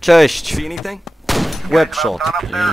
Cześć! See anything? Webshot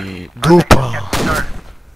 i dupa!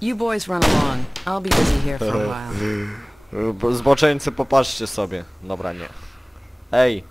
You boys run along. I'll be busy here for a while. Bo- Zboczeńcy, popatrzcie sobie. Dobra, nie. Ej!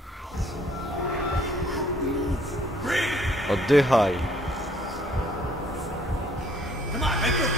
Oddychaj.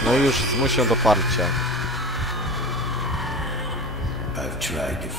No już zmuś do parcia.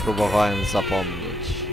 Próbowałem zapomnieć.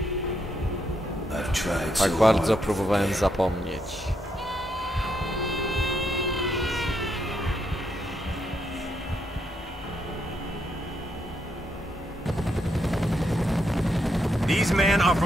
Tak bardzo próbowałem zapomnieć.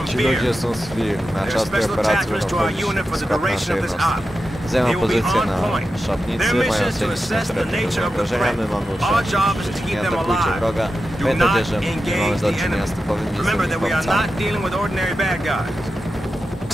Ci ludzie są z firm. Na czas tej operacji. Zajmą pozycję na szatnicy, mają cenić zagrożenia, threat. my mamy utrzymać nie atakujcie wroga. Pamiętajcie, że mamy do czynienia z typowymi Remember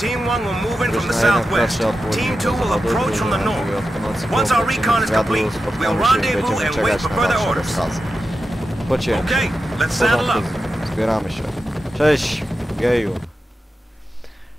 Team 1 will move in from the southwest. Team 2 południową will approach from the north. Once our po recon is complete, we'll rendezvous and wait for further orders. up. porządku, Zbieramy się. Cześć, geju.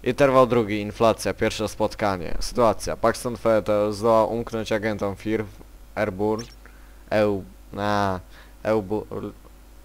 Interwał drugi, inflacja, pierwsze spotkanie. Sytuacja. Paxton Fetter zdołał umknąć agentom FIR w Airburn, EU, na Eubur,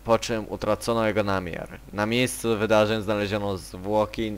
po czym utracono jego namiar. Na miejscu wydarzeń znaleziono zwłoki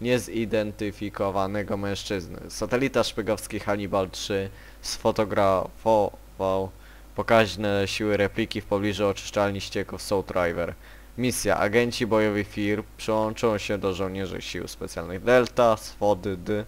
niezidentyfikowanego mężczyzny. Satelita szpiegowski Hannibal 3 sfotografował pokaźne siły repliki w pobliżu oczyszczalni ścieków Soul Driver. Misja. Agenci bojowi FIR przyłączą się do żołnierzy sił specjalnych Delta, Swody D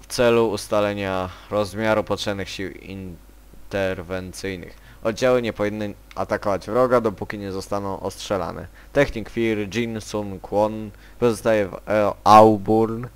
w celu ustalenia rozmiaru potrzebnych sił interwencyjnych. Oddziały nie powinny atakować wroga, dopóki nie zostaną ostrzelane. Technik FIR Jin Sun Kwon pozostaje w e Auburn,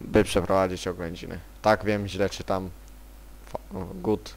by przeprowadzić oględziny. Tak wiem, źle czytam. Good.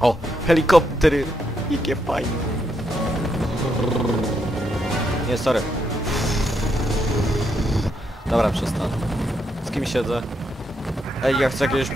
O, helikoptery! Jakie fajne. Nie, sorry. Dobra, przestanę. Z kim siedzę? Ej, ja chcę jakiegoś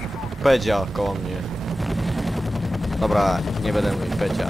pedzia koło mnie. Dobra, nie będę mówić pedzia.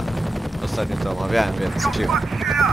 Ostatnio to omawiałem, więc cicho.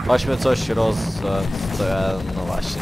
Chodźmy coś roz... no właśnie.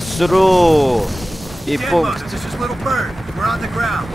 Sru! I punkt.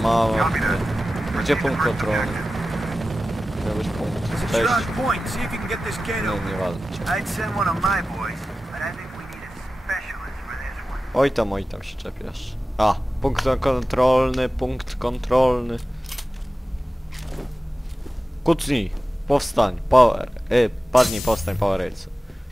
Mało. Gdzie punkt kontrolny? Miał być punkt. Cześć. Nie. Oj tam, oj tam się czepiasz. A, punkt kontrolny, punkt kontrolny. Kucnij, powstań, power, y, padnij, powstań, power race.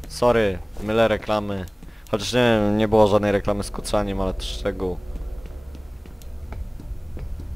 Sorry, mylę reklamy. Chociaż nie, nie było żadnej reklamy z kucaniem, ale to szczegół.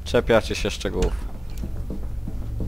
Czepiacie się szczegółów.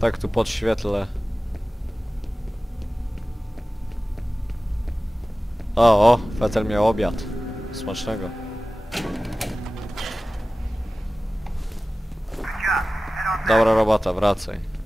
Tak tu podświetlę. O, o, Fetel miał obiad. Smacznego. Dobra robota, wracaj.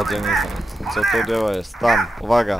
Powodzenia za- Co tu dzieło jest? Tam, uwaga!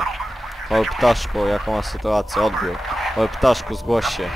Mały ptaszku, jaką ma sytuację? Odbiór. Mały ptaszku, zgłoś się.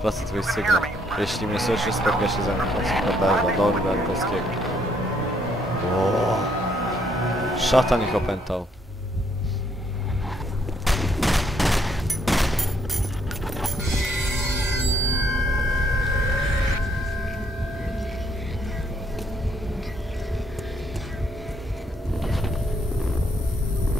Tracę twój sygnał. Jeśli mnie słyszysz, spotka się ze mną sekretarza do Angielskiego. O, Szatan ich opętał.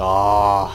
O!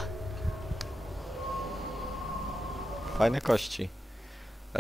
Fajne kości.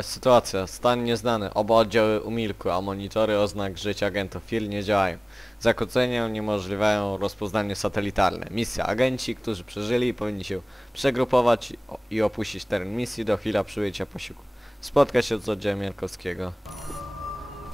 Sytuacja. Stan nieznany. Oba oddziały umilkły, a monitory oznak życia agentów FIL nie działają. Zakłócenia uniemożliwiają rozpoznanie satelitarne. Misja. Agenci, którzy przeżyli, powinni się przegrupować i opuścić teren misji do chwila przyjęcia posiłku. Spotkać się z oddziałem Jankowskiego.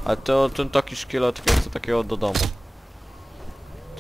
A to ten taki szkielet chce takiego do domu.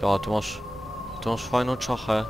To, ty masz... Ty masz fajną czachę.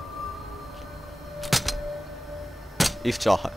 I w czachę.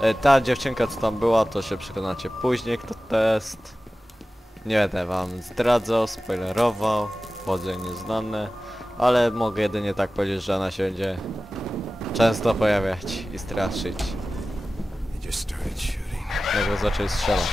E, Ta dziewczynka co tam była, to się przekonacie później, kto to jest. Nie będę wam zdradzał, spoilerował, wodze nieznane, ale mogę jedynie tak powiedzieć, że ona się będzie często pojawiać i straszyć. Jakby zaczęli strzelać.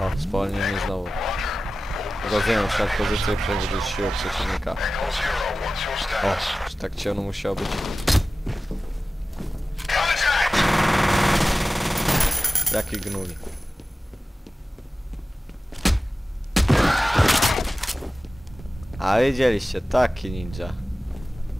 O, spowolnienie znowu. Rozumiem trzymać pozycję i przewidzieć siłę przeciwnika. O, czy tak ciemno musiało być? Jaki gnój. A widzieliście, taki ninja.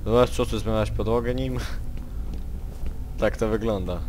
Zobacz co tu zmieniać podłogę nim? tak to wygląda.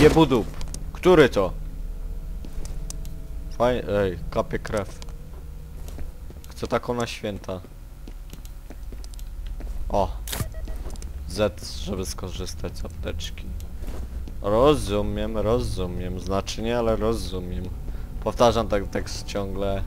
Jebudup. Który to? Faj... Ej, kapie krew. Chcę taką na święta. O. Z, żeby skorzystać z apteczki. Rozumiem, rozumiem. Znaczy nie, ale rozumiem. Powtarzam tak tekst ciągle.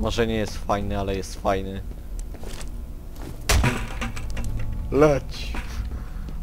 Może nie jest fajny, ale jest fajny. Leć.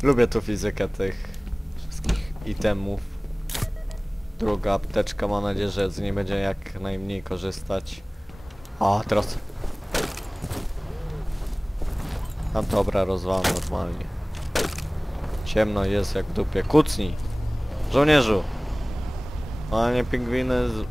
Lubię tu fizykę tych wszystkich itemów. Druga apteczka, mam nadzieję, że z niej będzie jak najmniej korzystać. A, teraz... A dobra, rozwalam normalnie. Ciemno jest jak w dupie. Kucnij! Żołnierzu! A nie pingwiny z,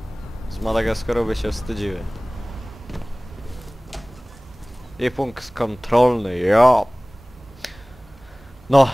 z Madagaskaru by się wstydziły. I punkt kontrolny, ja! No!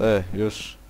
E, już.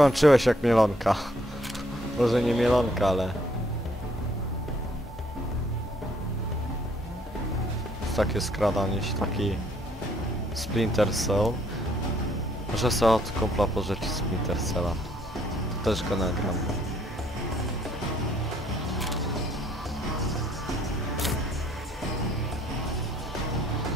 Skończyłeś jak mielonka. Może nie mielonka, ale... Takie skradanie się, taki... Splinter Cell. Może sobie od kumpla pożyczyć Splinter Cella. To też go nagram.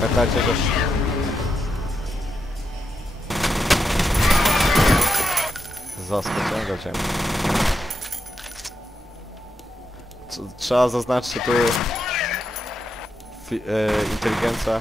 Pamiętajcie go... Zaskoczyłem go cię. Trzeba zaznaczyć tu... E, inteligencja.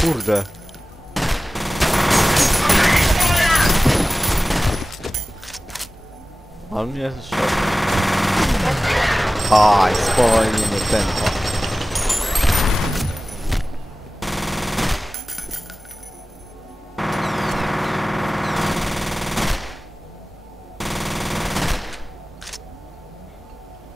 Kurde. Ale mnie szok. Aj, spowolnimy tempo.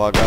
Uwaga.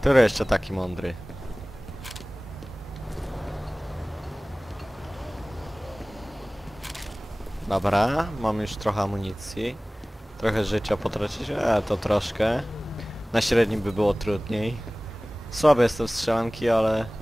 Który jeszcze taki mądry? Dobra, mam już trochę amunicji. Trochę życia potracić, e, to troszkę. Na średnim by było trudniej. Słaby jestem strzelanki, ale...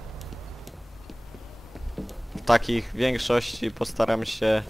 Takich większości postaram się...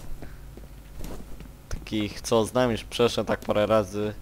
Takich, co znam już przeszedłem tak parę razy.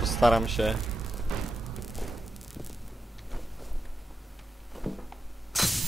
Postaram się...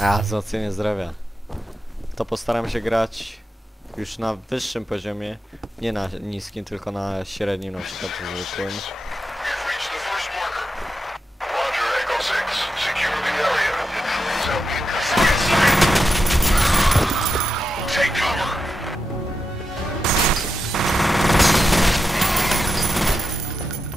A, wzmocnienie zdrowia. To postaram się grać już na wyższym poziomie, nie na niskim, tylko na średnim, na przykład zwykłym.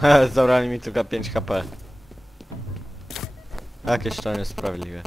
Zabrali mi tylko 5 HP. Jakieś to niesprawiedliwe.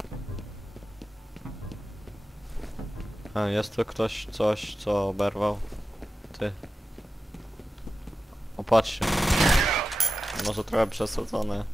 A, jest tu ktoś, coś, co oberwał? Ty. Opatrzcie. Może trochę przesadzone.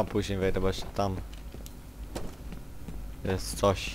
Tam później wejdę, bo tam jest coś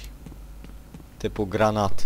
typu granaty,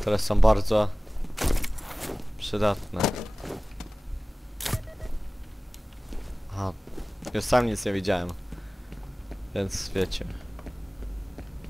które są bardzo przydatne. Aha, już sam nic nie widziałem, więc wiecie.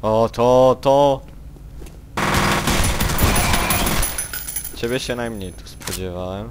O, to, to! Ciebie się najmniej tu spodziewałem.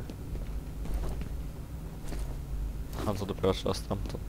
A to dopiero trzeba stamtąd.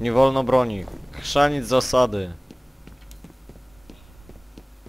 Nie wolno broni. Chrzanić zasady.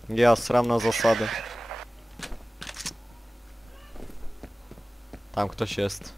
Ja sram na zasady. Tam ktoś jest.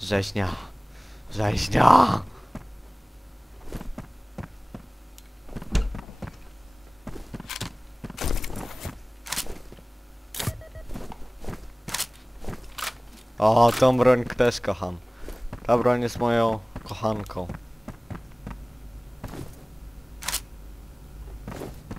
Rzeźnia. Rzeźnia. O, tą broń też kocham. Ta broń jest moją kochanką.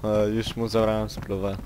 E, już mu zabrałem spluwę.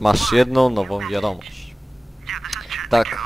Masz jedną nową wiadomość. Tak,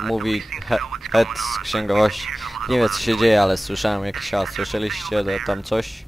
mówi he Head z księgowości. Nie wiem co się dzieje, ale słyszałem jakiś hałas. Słyszeliście tam coś?